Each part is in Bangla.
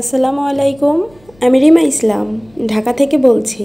আসসালামু আলাইকুম, আমি রিমা ইসলাম, ঢাকা থেকে বলছি।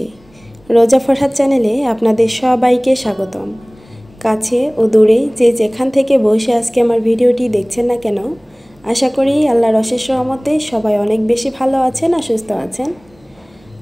রোজা ফরহাদ চ্যানেলে আপনাদের সবাইকে স্বাগতম। কাছে ও দূরে যে যেখান থেকে বসে আজকে আমার ভিডিওটি দেখছেন না কেন, আশা করি আল্লাহর অশেষ রহমতে সবাই অনেক বেশি ভালো আছেন আর সুস্থ আছেন।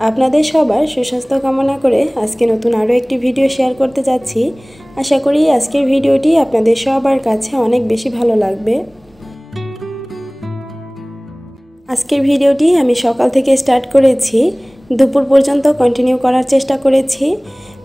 আপনাদের সবার সুস্বাস্থ্য কামনা করে আজকে নতুন আরও একটি ভিডিও শেয়ার করতে যাচ্ছি। আশা করি আজকের ভিডিওটি আপনাদের সবার কাছে অনেক বেশি ভালো লাগবে। আজকের ভিডিওটি আমি সকাল থেকে স্টার্ট করেছি। দুপুর পর্যন্ত কন্টিনিউ করার চেষ্টা করেছি।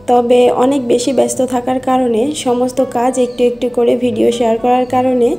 তবে অনেক বেশি ব্যস্ত থাকার কারণে, সমস্ত কাজ একটু একটু করে ভিডিও শেয়ার করার কারণে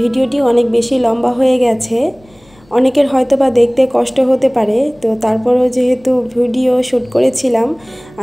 ভিডিওটি অনেক বেশি লম্বা হয়ে গেছে। অনেকের হয়তো বা দেখতে কষ্ট হতে পারে, তো তারপরেও যেহেতু ভিডিও শ্যুট করেছিলাম,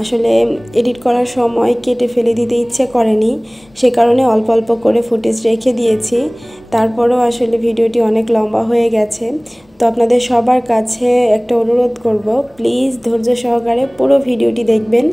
আসলে এডিট করার সময় কেটে ফেলে দিতে ইচ্ছে করেনি। সে কারণে অল্প অল্প করে ফুটেজ রেখে দিয়েছি। তারপরেও আসলে ভিডিওটি অনেক লম্বা হয়ে গেছে। তো আপনাদের সবার কাছে একটা অনুরোধ করব প্লিজ ধৈর্য সহকারে পুরো ভিডিওটি দেখবেন।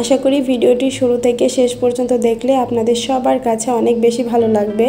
আশা করি ভিডিওটি শুরু থেকে শেষ পর্যন্ত দেখলে আপনাদের সবার কাছে অনেক বেশি ভালো লাগবে।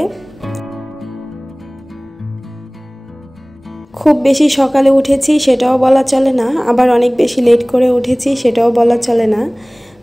খুব বেশি সকালে উঠেছি সেটাও বলা চলে না, আবার অনেক বেশি লেট করে উঠেছি সেটাও বলা চলে না।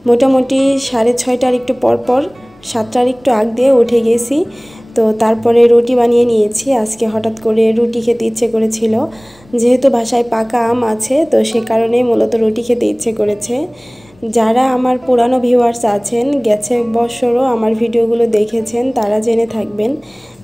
মোটামুটি সাড়ে ছয়টার একটু পরপর, সাতটার একটু আগ দিয়ে উঠে গেছি। তো তারপরে রুটি বানিয়ে নিয়েছি। আজকে হঠাৎ করে রুটি খেতে ইচ্ছে করেছিল। যেহেতু বাসায় পাকা আম আছে, তো সে কারণে মূলত রুটি খেতে ইচ্ছে করেছে। যারা আমার পুরানো ভিউয়ার্স আছেন, গেছে বছরও আমার ভিডিওগুলো দেখেছেন, তারা জেনে থাকবেন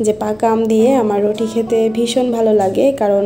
যে পাকা আম দিয়ে আমার রুটি খেতে ভীষণ ভালো লাগে। কারণ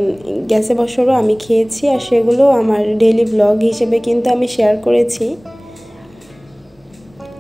গেছে বছরও আমি খেয়েছি আর সেগুলো আমার ডেইলি ব্লগ হিসেবে কিন্তু আমি শেয়ার করেছি।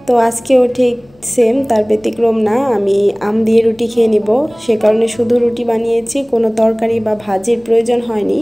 তো আজকেও ঠিক সেম তার ব্যতিক্রম না। আমি আম দিয়ে রুটি খেয়ে নিব। সে কারণে শুধু রুটি বানিয়েছি, কোনো তরকারি বা ভাজির প্রয়োজন হয়নি।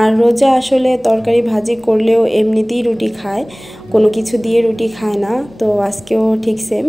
আর রোজা আসলে তরকারি ভাজি করলেও এমনিতেই রুটি খায়। কোনো কিছু দিয়ে রুটি খায় না। তো আজকেও ঠিক সেম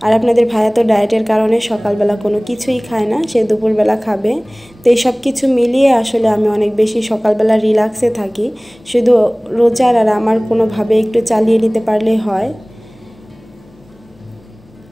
আর আপনাদের ভাইয়া তো ডায়েটের কারণে সকালবেলা কোনো কিছুই খায় না, সে দুপুরবেলা খাবে। তো এই সব কিছু মিলিয়ে আসলে আমি অনেক বেশি সকালবেলা রিল্যাক্সে থাকি। শুধু রোজার আর আমার কোনোভাবে একটু চালিয়ে নিতে পারলেই হয়।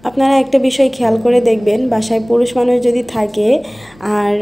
আপনারা একটা বিষয় খেয়াল করে দেখবেন, বাসায় পুরুষ মানুষ যদি থাকে, আর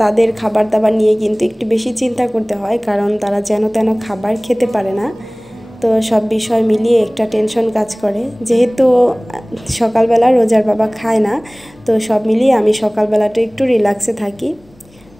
তাদের খাবার দাবার নিয়ে কিন্তু একটু বেশি চিন্তা করতে হয়, কারণ তারা যেন তেন খাবার খেতে পারে না। তো সব বিষয় মিলিয়ে একটা টেনশন কাজ করে। যেহেতু সকালবেলা রোজার বাবা খায় না, তো সব মিলিয়ে আমি সকালবেলাটা একটু রিল্যাক্সে থাকি।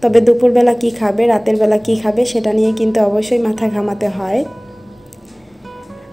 তবে দুপুরবেলা কি খাবে, রাতের বেলা কি খাবে, সেটা নিয়ে কিন্তু অবশ্যই মাথা ঘামাতে হয়।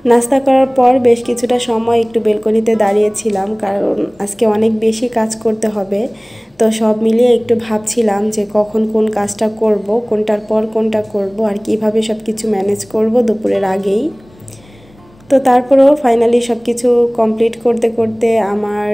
নাস্তা করার পর বেশ কিছুটা সময় একটু বেলকনিতে দাঁড়িয়েছিলাম, কারণ আজকে অনেক বেশি কাজ করতে হবে। তো সব মিলিয়ে একটু ভাবছিলাম যে কখন কোন কাজটা করব, কোনটার পর কোনটা করব, আর কীভাবে সব কিছু ম্যানেজ করব দুপুরের আগেই। তো তারপরেও ফাইনালি সব কিছু কমপ্লিট করতে করতে আমার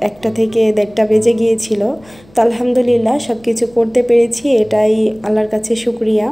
একটা থেকে দেড়টা বেজে গিয়েছিল। তো আলহামদুলিল্লাহ সব কিছু করতে পেরেছি, এটাই আল্লাহর কাছে শুক্রিয়া।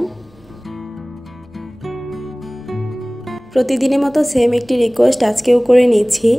প্রতিদিনের মতো সেম একটি রিকোয়েস্ট আজকেও করে নিচ্ছি।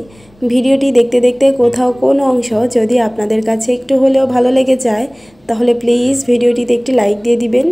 ভিডিওটি দেখতে দেখতে কোথাও কোন অংশ যদি আপনাদের কাছে একটু হলেও ভালো লেগে যায়, তাহলে প্লিজ ভিডিওটিতে একটি লাইক দিয়ে দিবেন।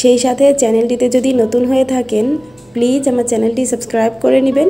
সেই সাথে চ্যানেলটিতে যদি নতুন হয়ে থাকেন প্লিজ আমার চ্যানেলটি সাবস্ক্রাইব করে নেবেন।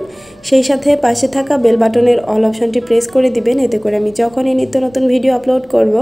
সেই সাথে পাশে থাকা বেল বাটনের অল অপশনটি প্রেস করে দিবেন। এতে করে আমি যখনই নিত্য নতুন ভিডিও আপলোড করব,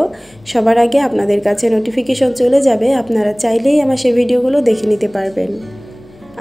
সবার আগে আপনাদের কাছে নোটিফিকেশন চলে যাবে। আপনারা চাইলেই আমার সেই ভিডিওগুলো দেখে নিতে পারবেন।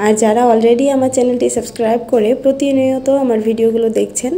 আর যারা অলরেডি আমার চ্যানেলটি সাবস্ক্রাইব করে প্রতিনিয়ত আমার ভিডিওগুলো দেখছেন,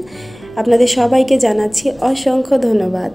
আপনাদের সবাইকে জানাচ্ছি অসংখ্য ধন্যবাদ।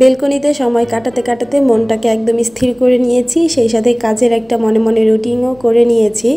বেলকনিতে সময় কাটাতে কাটাতে মনটাকে একদম স্থির করে নিয়েছি, সেই সাথে কাজের একটা মনে মনে রুটিনও করে নিয়েছি।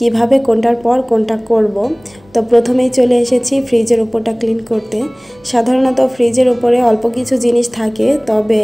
কীভাবে কোনটার পর কোনটা করব। তো প্রথমেই চলে এসেছি ফ্রিজের উপরটা ক্লিন করতে। সাধারণত ফ্রিজের উপরে অল্প কিছু জিনিস থাকে, তবে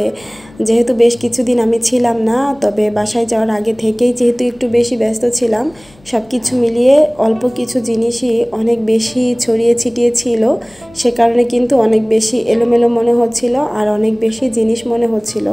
যেহেতু বেশ কিছুদিন আমি ছিলাম না, তবে বাসায় যাওয়ার আগে থেকেই যেহেতু একটু বেশি ব্যস্ত ছিলাম সব কিছু মিলিয়ে অল্প কিছু জিনিসই অনেক বেশি ছড়িয়ে ছিটিয়ে ছিল। সে কারণে কিন্তু অনেক বেশি এলোমেলো মনে হচ্ছিল আর অনেক বেশি জিনিস মনে হচ্ছিল।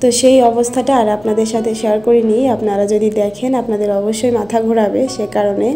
তো সেই অবস্থাটা আর আপনাদের সাথে শেয়ার করিনি। আপনারা যদি দেখেন, আপনাদের অবশ্যই মাথা ঘোরাবে সে কারণে।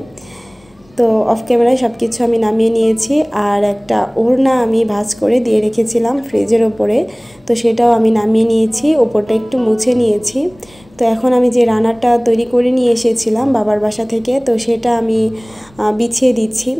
তো অফ ক্যামেরায় সব কিছু আমি নামিয়ে নিয়েছি আর একটা ওড়না আমি ভাজ করে দিয়ে রেখেছিলাম ফ্রিজের ওপরে। তো সেটাও আমি নামিয়ে নিয়েছি, ওপরটা একটু মুছে নিয়েছি। তো এখন আমি যে রানারটা তৈরি করে নিয়ে এসেছিলাম বাবার বাসা থেকে, তো সেটা আমি বিছিয়ে দিচ্ছি।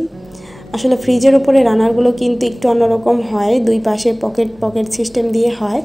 আসলে ফ্রিজের উপরে রানারগুলো কিন্তু একটু অন্যরকম হয়, দুই পাশে পকেট পকেট সিস্টেম দিয়ে হয়।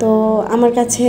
তো আমার কাছে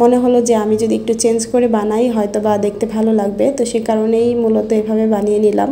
মনে হলো যে আমি যদি একটু চেঞ্জ করে বানাই হয়তো বা দেখতে ভালো লাগবে। তো সে কারণেই মূলত এভাবে বানিয়ে নিলাম।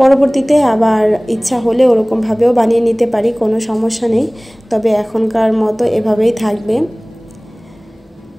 পরবর্তীতে আবার ইচ্ছা হলে ওরকমভাবেও বানিয়ে নিতে পারি, কোনো সমস্যা নেই। তবে এখনকার মতো এভাবেই থাকবে।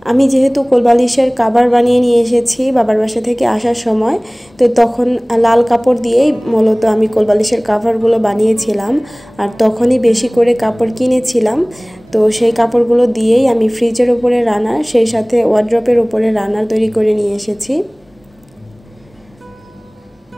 আমি যেহেতু কোলবালিশের কাবার বানিয়ে নিয়ে এসেছি বাবার বাসা থেকে আসার সময়, তো তখন লাল কাপড় দিয়েই মূলত আমি কোলবালিশের কাভারগুলো বানিয়েছিলাম। আর তখনই বেশি করে কাপড় কিনেছিলাম। তো সেই কাপড়গুলো দিয়েই আমি ফ্রিজের উপরে রানার, সেই সাথে ওয়ার্ড্রপের উপরে রানার তৈরি করে নিয়ে এসেছি।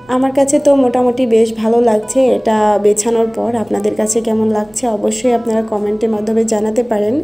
আমার কাছে তো মোটামুটি বেশ ভালো লাগছে এটা বেছানোর পর। আপনাদের কাছে কেমন লাগছে? অবশ্যই আপনারা কমেন্টের মাধ্যমে জানাতে পারেন।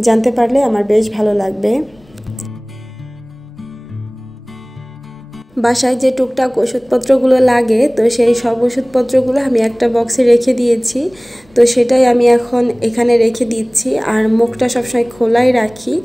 জানতে পারলে আমার বেশ ভালো লাগবে। বাসায় যে টুকটাক ওষুধপত্রগুলো লাগে, তো সেই সব ওষুধপত্রগুলো আমি একটা বক্সে রেখে দিয়েছি। তো সেটাই আমি এখন এখানে রেখে দিচ্ছি আর মুখটা সবসময় খোলাই রাখি।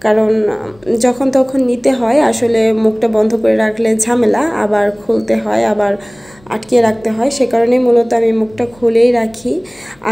কারণ, যখন তখন নিতে হয়, আসলে মুখটা বন্ধ করে রাখলে ঝামেলা, আবার খুলতে হয়, আবার আটকে রাখতে হয়, সে কারণে মূলত আমি মুখটা খুলেই রাখি।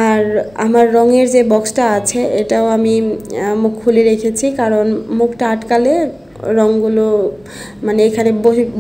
আর আমার রঙের যে বক্সটা আছে, এটাও আমি মুখ খুলে রেখেছি, কারণ মুখটা আটকালে রঙগুলো মানে এখানে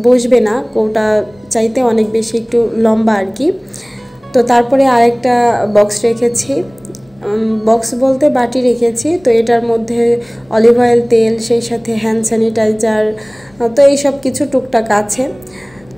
বসবে না, কোটা চাইতে অনেক বেশি একটু লম্বা আর কি। তো তারপরে আরেকটা বক্স রেখেছি। বক্স বলতে বাটি রেখেছি, তো এটার মধ্যে অলিভ অয়েল তেল, সেই সাথে হ্যান্ড স্যানিটাইজার, তো এইসব কিছু টুকটাক আছে।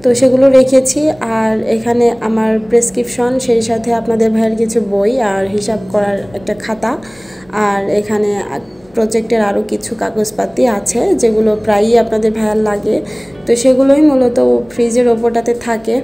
তো সেগুলো রেখেছি আর এখানে আমার প্রেসক্রিপশন সেই সাথে আপনাদের ভাইয়ের কিছু বই আর হিসাব করার একটা খাতা। আর এখানে প্রজেক্টের আরও কিছু কাগজপাতি আছে, যেগুলো প্রায়ই আপনাদের ভাইয়ার লাগে। তো সেগুলোই মূলত ফ্রিজের ওপরটাতে থাকে।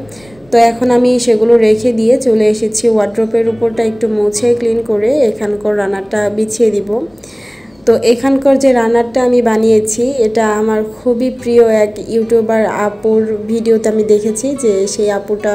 তো এখন আমি সেগুলো রেখে দিয়ে চলে এসেছি ওয়ার্ড্রপের উপরটা একটু মুছে ক্লিন করে এখানকার রান্নাটা বিছিয়ে দিব। তো এখানকার যে রান্নারটা আমি বানিয়েছি, এটা আমার খুবই প্রিয় এক ইউটিউবার আপুর ভিডিওতে আমি দেখেছি যে সেই আপুটা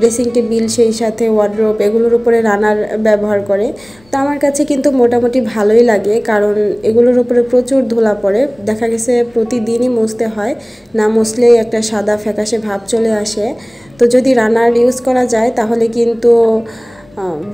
ড্রেসিং টেবিল, সেই সাথে ওয়ার্ড্রোপ এগুলোর উপরে রানার ব্যবহার করে। তো আমার কাছে কিন্তু মোটামুটি ভালোই লাগে কারণ এগুলোর উপরে প্রচুর ধুলা পড়ে। দেখা গেছে প্রতিদিনই মুছতে হয়, না মুছলেই একটা সাদা ফ্যাকাশে ভাব চলে আসে। তো যদি রানার ইউজ করা যায়, তাহলে কিন্তু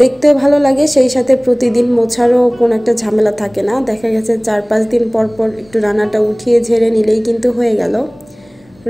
দেখতেও ভালো লাগে, সেই সাথে প্রতিদিন মোছারও কোনো একটা ঝামেলা থাকে না। দেখা গেছে চার পাঁচ দিন পর পর একটু রান্নাটা উঠিয়ে ঝেড়ে নিলেই কিন্তু হয়ে গেল।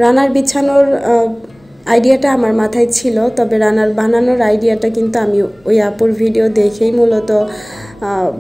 রানার বিছানোর আইডিয়াটা আমার মাথায় ছিল, তবে রানার বানানোর আইডিয়াটা কিন্তু আমি ওই আপুর ভিডিও দেখেই মূলত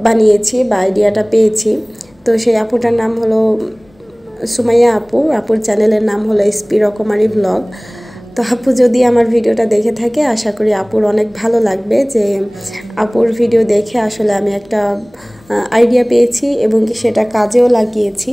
বানিয়েছি বা আইডিয়াটা পেয়েছি। তো সেই আপুটার নাম হলো সুমাইয়া আপু। আপুর চ্যানেলের নাম হলো এসপি রকমারি ভ্লগ তো আপু যদি আমার ভিডিওটা দেখে থাকে, আশা করি আপুর অনেক ভালো লাগবে যে আপুর ভিডিও দেখে আসলে আমি একটা আইডিয়া পেয়েছি এবং কি সেটা কাজেও লাগিয়েছি।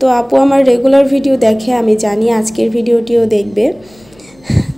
তো আপু আমার রেগুলার ভিডিও দেখে, আমি জানি আজকের ভিডিওটিও দেখবে।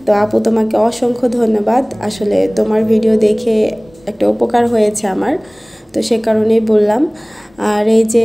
তো আপু তোমাকে অসংখ্য ধন্যবাদ। আসলে তোমার ভিডিও দেখে একটা উপকার হয়েছে আমার, তো সে কারণেই বললাম। আর এই যে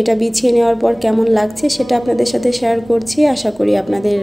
এটা বিছিয়ে নেওয়ার পর কেমন লাগছে সেটা আপনাদের সাথে শেয়ার করছি। আশা করি আপনাদের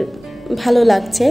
ভালো লাগছে।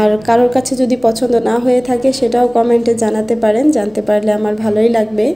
আর কারোর কাছে যদি পছন্দ না হয়ে থাকে, সেটাও কমেন্টে জানাতে পারেন, জানতে পারলে আমার ভালোই লাগবে।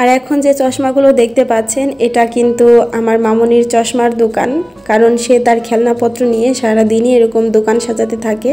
আর এখন যে চশমাগুলো দেখতে পাচ্ছেন, এটা কিন্তু আমার মামনির চশমার দোকান, কারণ সে তার খেলনাপত্র নিয়ে সারা দিনই এরকম দোকান সাজাতে থাকে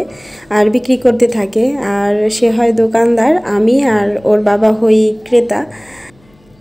আর বিক্রি করতে থাকে। আর সে হয় দোকানদার, আমি আর ওর বাবা হই ক্রেতা।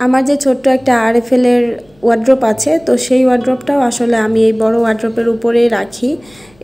আমার যে ছোট্ট একটা আরএফএলের ওয়ার্ড্রপ আছে, তো সেই ওয়ার্ড্রপটাও আসলে আমি এই বড় ওয়ার্ড্রপের উপরেই রাখি।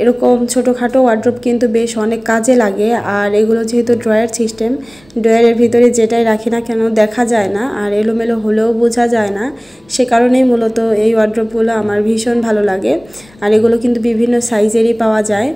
এরকম ছোটোখাটো ওয়ার্ড্রপ কিন্তু বেশ অনেক কাজে লাগে, আর এগুলো যেহেতু ড্রয়ার সিস্টেম ড্রয়ারের ভিতরে যেটাই রাখি না কেন দেখা যায় না, আর এলোমেলো হলেও বোঝা যায় না। সে কারণেই মূলত এই ওয়ার্ড্রপগুলো আমার ভীষণ ভালো লাগে, আর এগুলো কিন্তু বিভিন্ন সাইজেরই পাওয়া যায়।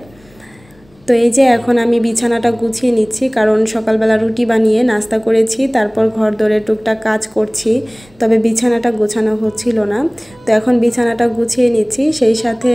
তো এই যে এখন আমি বিছানাটা গুছিয়ে নিচ্ছি, কারণ সকালবেলা রুটি বানিয়ে নাস্তা করেছি, তারপর ঘর দরে টুকটাক কাজ করছি, তবে বিছানাটা গোছানো হচ্ছিল না। তো এখন বিছানাটা গুছিয়ে নিচ্ছি, সেই সাথে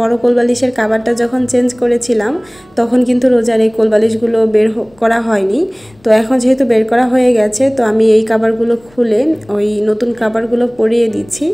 বড় কোলবালিশের কাবারটা যখন চেঞ্জ করেছিলাম, তখন কিন্তু রোজার এই কোলবালিশগুলো বের করা হয়নি। তো এখন যেহেতু বের করা হয়ে গেছে, তো আমি এই কাবারগুলো খুলে ওই নতুন কাবারগুলো পরিয়ে দিচ্ছি।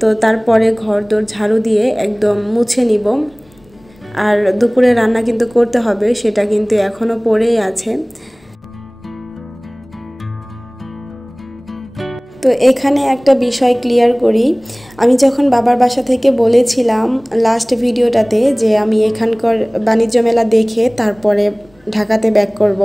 তো তারপরে ঘর দোর ঝাড়ু দিয়ে একদম মুছে নিব। আর দুপুরে রান্না কিন্তু করতে হবে, সেটা কিন্তু এখনও পড়েই আছে। তো এখানে একটা বিষয় ক্লিয়ার করি। আমি যখন বাবার বাসা থেকে বলেছিলাম লাস্ট ভিডিওটাতে যে আমি এখানকার বাণিজ্য মেলা দেখে তারপরে ঢাকাতে ব্যাক করব।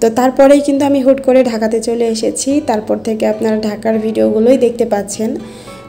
তো তারপরেই কিন্তু আমি হুট করে ঢাকাতে চলে এসেছি। তারপর থেকে আপনারা ঢাকার ভিডিওগুলোই দেখতে পাচ্ছেন।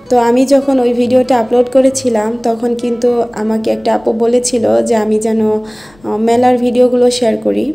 তো আমি যখন ওই ভিডিওটা আপলোড করেছিলাম, তখন কিন্তু আমাকে একটা আপু বলেছিল যে আমি যেন মেলার ভিডিওগুলো শেয়ার করি।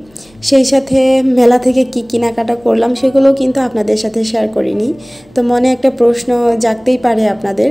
সেই সাথে মেলা থেকে কি কেনাকাটা করলাম সেগুলো কিন্তু আপনাদের সাথে শেয়ার করিনি। তো মনে একটা প্রশ্ন জাগতেই পারে আপনাদের।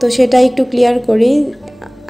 তো সেটা একটু ক্লিয়ার করি।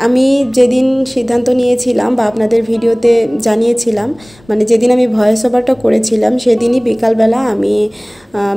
আমি যেদিন সিদ্ধান্ত নিয়েছিলাম বা আপনাদের ভিডিওতে জানিয়েছিলাম মানে যেদিন আমি ভয়েস ওভারটা করেছিলাম, সেদিনই বিকালবেলা আমি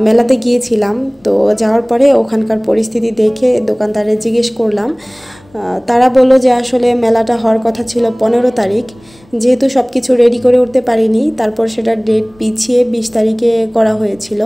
মেলাতে গিয়েছিলাম। তো যাওয়ার পরে ওখানকার পরিস্থিতি দেখে দোকানদারে জিজ্ঞেস করলাম তারা বলল যে আসলে মেলাটা হওয়ার কথা ছিল পনেরো তারিখ। যেহেতু সব কিছু রেডি করে উঠতে পারিনি, তারপর সেটা ডেট পিছিয়ে বিশ তারিখে করা হয়েছিল।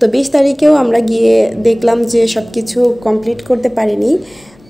তো বিশ তারিখেও আমরা গিয়ে দেখলাম যে সব কিছু কমপ্লিট করতে পারিনি।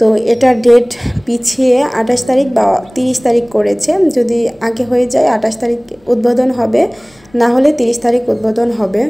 তো এটা ডেট পিছিয়ে আঠাশ তারিখ বা তিরিশ তারিখ করেছে। যদি আগে হয়ে যায় আঠাশ তারিখ উদ্বোধন হবে, না হলে তিরিশ তারিখ উদ্বোধন হবে।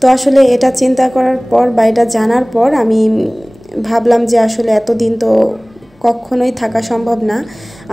তো আসলে এটা চিন্তা করার পর বা এটা জানার পর আমি ভাবলাম যে আসলে এতদিন তো কখনোই থাকা সম্ভব না।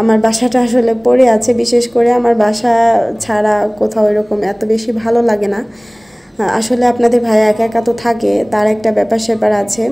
আমার বাসাটা আসলে পড়ে আছে, বিশেষ করে আমার বাসা ছাড়া কোথাও এরকম এত বেশি ভালো লাগে না। আসলে আপনাদের ভাই একা একা তো থাকে, তার একটা ব্যাপার স্যাপার আছে।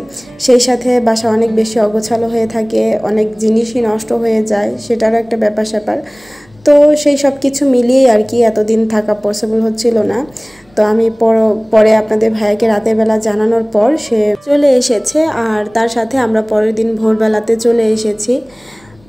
সেই সাথে বাসা অনেক বেশি অগোছালো হয়ে থাকে, অনেক জিনিসই নষ্ট হয়ে যায়, সেটারও একটা ব্যাপার স্যাপার। তো সেই সব কিছু মিলিয়েই আর কি এতদিন থাকা পসিবল হচ্ছিল না। তো আমি পরে আপনাদের ভাইয়াকে রাতের বেলা জানানোর পর সে চলে এসেছে, আর তার সাথে আমরা পরের দিন ভোরবেলাতে চলে এসেছি।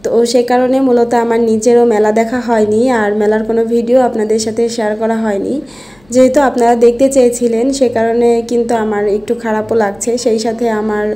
তো সে কারণে মূলত আমার নিজেরও মেলা দেখা হয়নি আর মেলার কোনো ভিডিও আপনাদের সাথে শেয়ার করা হয়নি। যেহেতু আপনারা দেখতে চেয়েছিলেন, সে কারণে কিন্তু আমার একটু খারাপও লাগছে। সেই সাথে আমার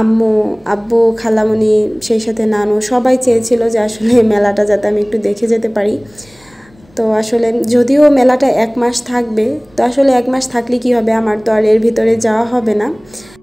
আম্মু, আব্বু খালামণি সেই সাথে নানু সবাই চেয়েছিল যে আসলে মেলাটা যাতে আমি একটু দেখে যেতে পারি। তো আসলে যদিও মেলাটা এক মাস থাকবে, তো আসলে এক মাস থাকলে কি হবে? আমার তো আর এর ভিতরে যাওয়া হবে না।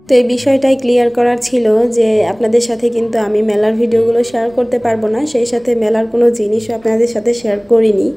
তো এই বিষয়টাই ক্লিয়ার করার ছিল যে আপনাদের সাথে কিন্তু আমি মেলার ভিডিওগুলো শেয়ার করতে পারব না। সেই সাথে মেলার কোনো জিনিসও আপনাদের সাথে শেয়ার করিনি।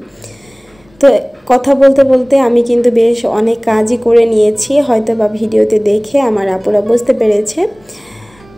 তো কথা বলতে বলতে আমি কিন্তু বেশ অনেক কাজই করে নিয়েছি। হয়তো বা ভিডিওতে দেখে আমার আপুরা বুঝতে পেরেছে।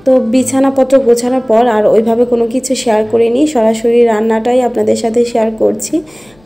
তো বিছানাপত্র গোছানোর পর আর ওইভাবে কোনো কিছু শেয়ার করিনি। সরাসরি রান্নাটাই আপনাদের সাথে শেয়ার করছি।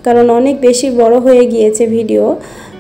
কারণ অনেক বেশি বড় হয়ে গিয়েছে ভিডিও।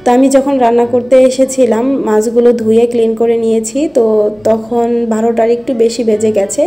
তো আমি যখন রান্না করতে এসেছিলাম, মাছগুলো ধুয়ে ক্লিন করে নিয়েছি, তো তখন বারোটার একটু বেশি বেজে গেছে।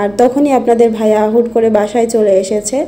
আর তখনই আপনাদের ভাইয়া হুট করে বাসায় চলে এসেছে।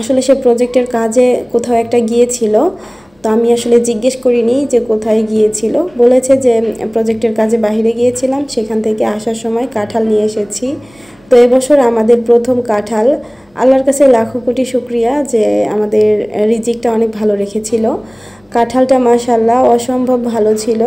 আসলে সে প্রজেক্টের কাজে কোথাও একটা গিয়েছিল, তো আমি আসলে জিজ্ঞেস করিনি যে কোথায় গিয়েছিল। বলেছে যে প্রজেক্টের কাজে বাহিরে গিয়েছিলাম, সেখান থেকে আসার সময় কাঁঠাল নিয়ে এসেছি। তো এবছর আমাদের প্রথম কাঁঠাল। আল্লাহর কাছে লাখো কোটি শুক্রিয়া যে আমাদের রিজিকটা অনেক ভালো রেখেছিল। কাঁঠালটা মাশাল্লাহ অসম্ভব ভালো ছিল।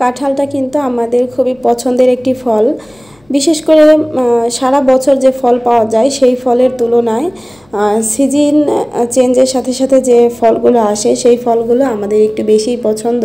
কাঁঠালটা কিন্তু আমাদের খুবই পছন্দের একটি ফল। বিশেষ করে সারা বছর যে ফল পাওয়া যায় সেই ফলের তুলনায় সিজন চেঞ্জের সাথে সাথে যে ফলগুলো আসে সেই ফলগুলো আমাদের একটু বেশিই পছন্দ।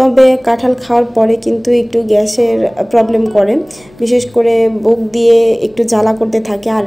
তবে কাঁঠাল খাওয়ার পরে কিন্তু একটু গ্যাসের প্রবলেম করে। বিশেষ করে বুক দিয়ে একটু জ্বালা করতে থাকে আর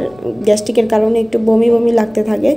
গ্যাস্ট্রিকের কারণে একটু বমি বমি লাগতে থাকে।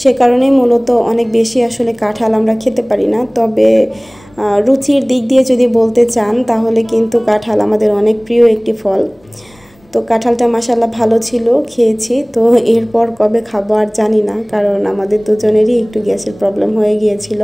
সে কারণেই মূলত অনেক বেশি আসলে কাঁঠাল আমরা খেতে পারি না। তবে রুচির দিক দিয়ে যদি বলতে চান, তাহলে কিন্তু কাঁঠাল আমাদের অনেক প্রিয় একটি ফল। তো কাঁঠালটা মাসাল্লাহ ভালো ছিল, খেয়েছি। তো এরপর কবে খাব আর জানি না, কারণ আমাদের দুজনেরই একটু গ্যাসের প্রবলেম হয়ে গিয়েছিল।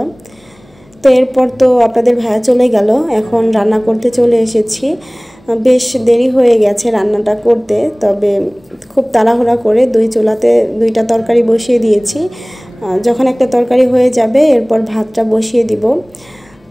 তো এরপর তো আপনাদের ভাইয়া চলে গেল। এখন রান্না করতে চলে এসেছি। বেশ দেরি হয়ে গেছে রান্নাটা করতে, তবে খুব তাড়াহুড়া করে দুই চুলাতে দুইটা তরকারি বসিয়ে দিয়েছি। যখন একটা তরকারি হয়ে যাবে, এরপর ভাতটা বসিয়ে দিব।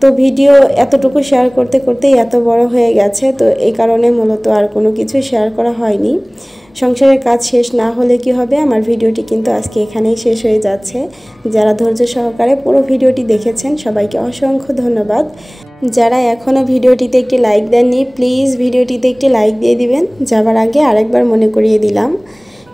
তো ভিডিও এতটুকু শেয়ার করতে করতেই এত বড় হয়ে গেছে, তো এই কারণে মূলত আর কোনো কিছু শেয়ার করা হয়নি। সংসারের কাজ শেষ না হলে কি হবে? আমার ভিডিওটি কিন্তু আজকে এখানেই শেষ হয়ে যাচ্ছে। যারা ধৈর্য সহকারে পুরো ভিডিওটি দেখেছেন, সবাইকে অসংখ্য ধন্যবাদ। যারা এখনও ভিডিওটিতে একটি লাইক দেননি প্লিজ ভিডিওটিতে একটি লাইক দিয়ে দিবেন। যাবার আগে আরেকবার মনে করিয়ে দিলাম।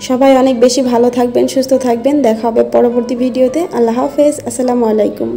সবাই অনেক বেশি ভালো থাকবেন, সুস্থ থাকবেন। দেখা হবে পরবর্তী ভিডিওতে। আল্লাহ হাফেজ। আসসালামু আলাইকুম।